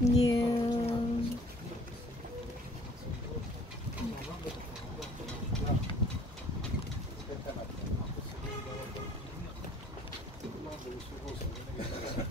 New.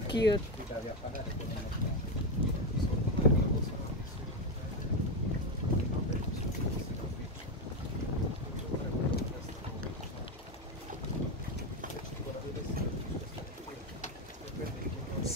Cute.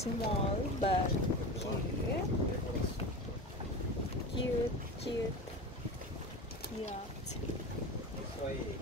Small but cute. Cute, cute. Speciali.